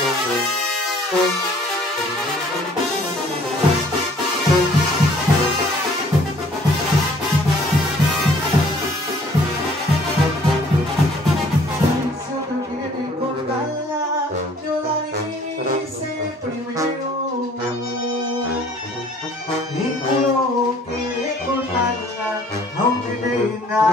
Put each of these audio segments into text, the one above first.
Música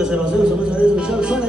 reservaciones o mesas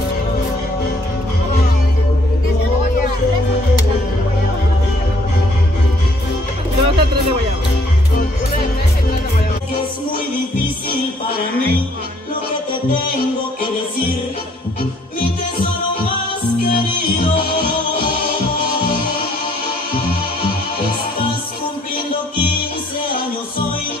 hoy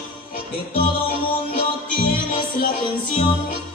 de todo mundo tienes la atención.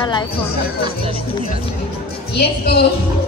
al iPhone. Y esto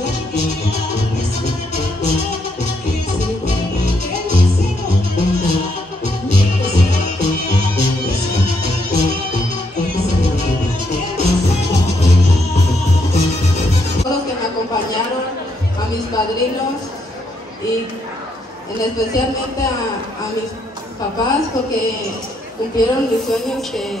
papás porque cumplieron mis sueños que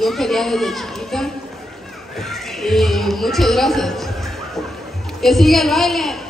yo quería desde chiquita. Y muchas gracias. Que siga el baile.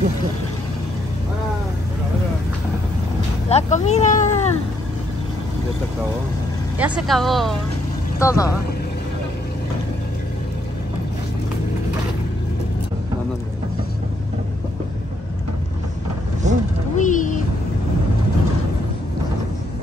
La comida. Ya se acabó. Ya se acabó todo. Uy.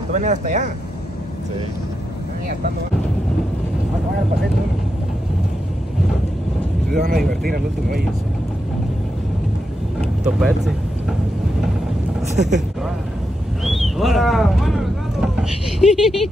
¿Tú venías hasta allá? Sí. Ya estando. Vamos a tomar el paseo. Se van a divertir al último ellos. Topete. ¡Hola!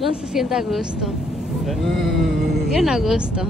No se siente a gusto. Bien a gusto.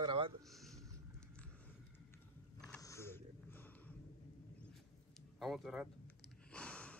Estaba grabando. Vamos otro rato.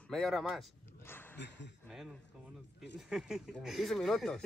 Media hora más. Menos, como unos 15. Como 15 minutos.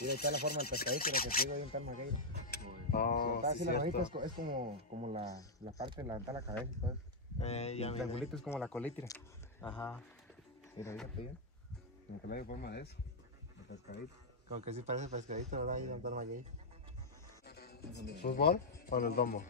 Mira, está la forma del pescadito, lo que te digo ahí en Talmagueira. No, Está sí, la es, co- es como, como la, la parte de levantar la cabeza y todo eso. Eh, ya el miré. triangulito es como la colitra. Ajá. Mira, fíjate bien. Como que le hay forma de eso. El pescadito. Como que sí parece pescadito, ¿verdad? Ahí en el Maguey. ¿Fútbol o en el domo?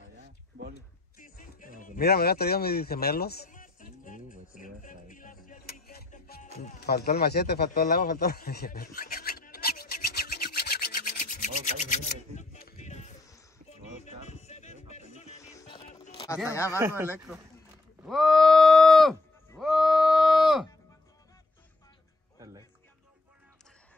Mira, me había traído mis gemelos. Faltó el machete, faltó el agua, faltó el machete. Hasta allá abajo el eco.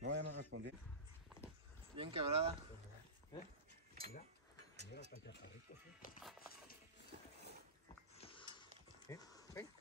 No, ya no respondí. Bien quebrada.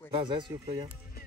Tras de eso, yo creo ya.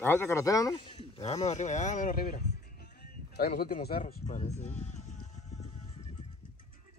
¿A otra carretera, no? Ya, menos arriba, ya, menos arriba, mira. Está en los últimos cerros. Parece.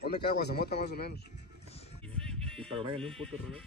¿Dónde queda Guasamota más o menos? Y para que no haya ni un puto rollo.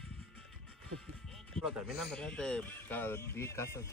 Lo terminan de repente cada 10 casas.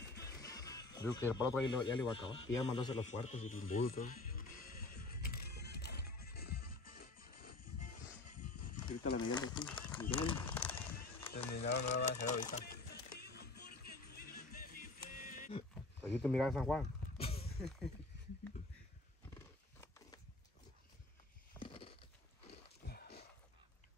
Digo que para otro ya, le- ya le iba a acabar. Y ya mandó a hacer los puertos y el embudo y todo. Ahorita la Miguel aquí. Miguel. El dinero no lo va a hacer ahorita. Aquí te miras San Juan.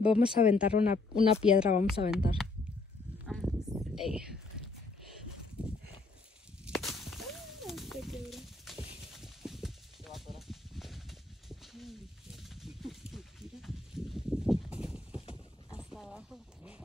Vamos a aventar una, una piedra, vamos a aventar. Ey.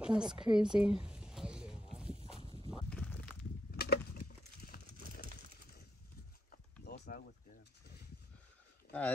That's crazy.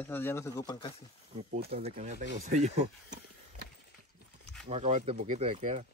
Esas ya no se ocupan casi. Mi puta, de que ya tengo sello. Voy a acabar este poquito de queda.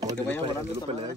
Como que vaya volando esta madre.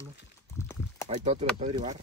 Hay todo de Pedro Ibarra.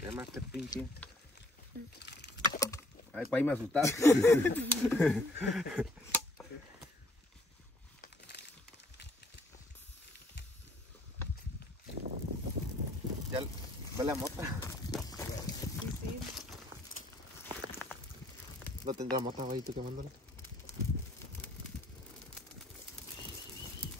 ¿Qué más te pinche? Ay, pa' ahí me asustaste. Ya ve la mota. No tendrá mota, güey, tú quemándolo.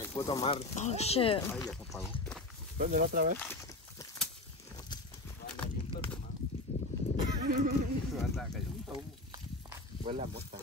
El puto mar. Oh shit. Ay, ya se apagó. ¿Dónde la otra vez? Huele a mota.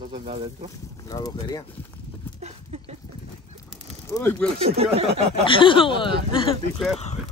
¿No tendrá adentro? La brujería. Ay, güey, la chingada.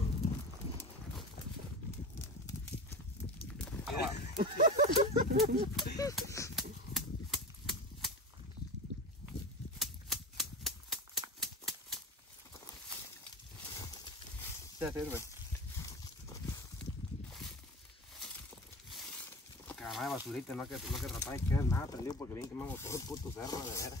No que, no que tratar de que nada prendido porque bien quemamos todo el puto cerro, de veras.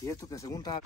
Y esto que según está...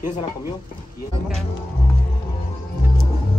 ¿Quién se la comió? ¿Quién?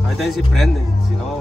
Ahí también si prende, si no...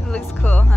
It looks cool, huh?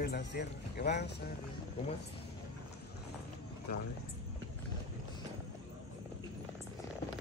De la sierra que va a salir. ¿Cómo es?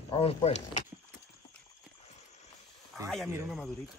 Vámonos pues. Ah, ya mira una madurita.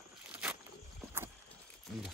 Mira.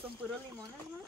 Son puros limones, ¿no?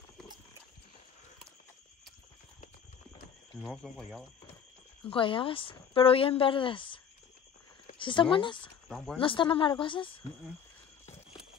No, son guayabas. Guayabas, pero bien verdes. ¿Sí están No, buenas? Están buenas. ¿No están amargosas?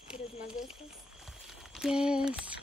¿Quieres más de estas? Yes.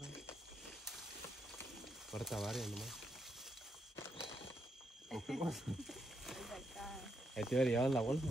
La sierra. Falta varias nomás. ¿O qué pasa? Ahí te hubiera llevado la bolsa.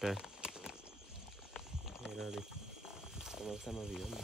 La. Mira, ahorita. ¿Cómo están los videos? ¿No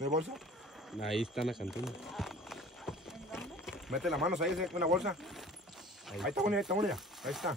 hay bolsa? Ahí está en la cantina. Mete las manos ahí, en una bolsa. Ahí, está una, ahí está una ya. Ahí está.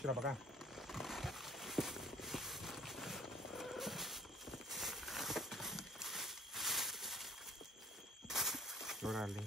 Tira para acá. Órale.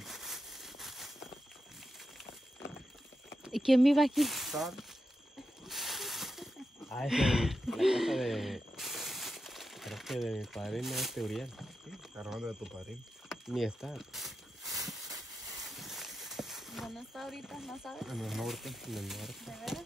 ¿Y quién vive aquí? Está. Ah, es la casa de. Creo que de mi padrino, este Uriel. Está robando de tu padrino. Ni está. ¿Dónde está ahorita? ¿No sabes? En el norte. En el norte. ¿De veras?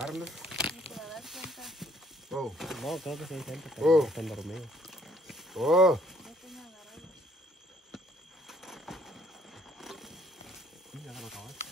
Arles. Ni se va a dar cuenta. Oh. No, creo que sí hay gente. que Oh. Están dormidos. Oh.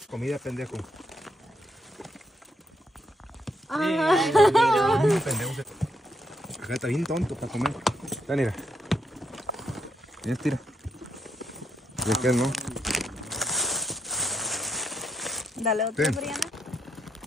Comida, pendejo. pendejo. Acá está bien tonto para comer. Está, mira. Mira, tira. ¿De qué no? Dale otra, Sí. Briana.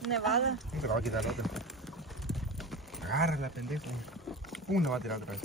Nevada. No te la va a quitar la otra. Agárrala, pendejo. Pum, la va a tirar otra vez.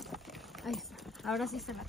Ahí está. Ahora sí se la.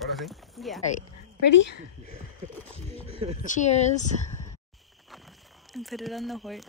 Ahora sí. Yeah. Alright. Ready? Cheers. And put it on the horse.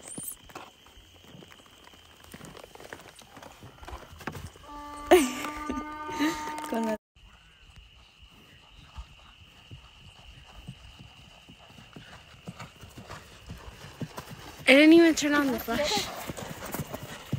Even turn on the flash.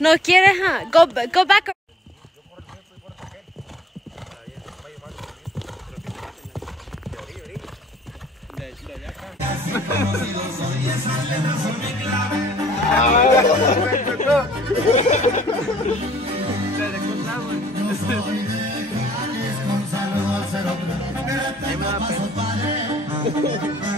No quiere, huh? Go, ba- go back.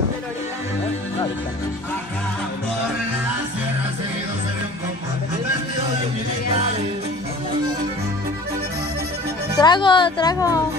Trago, trago.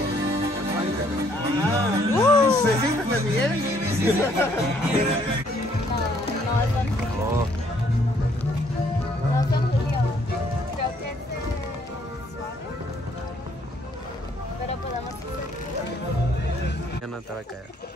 Oh. No es Don Julio. Creo que es de suave. Pero podemos Ya no te va a caer.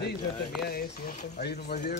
Sí, se tenía es cierto. Ahí nomás. Yeah,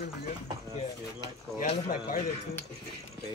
I left my car there too.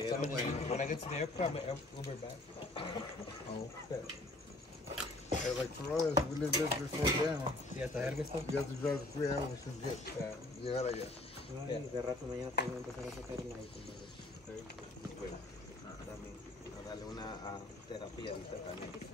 So I'm gonna, when I get to the airport, I'm gonna Uber back. Oh. Yeah, like for us, we there them. Y hasta. You have to drive three hours to get llegar allá. De rato mañana tengo que empezar a sacar el auto. Bueno, también a darle una a terapia ahorita también.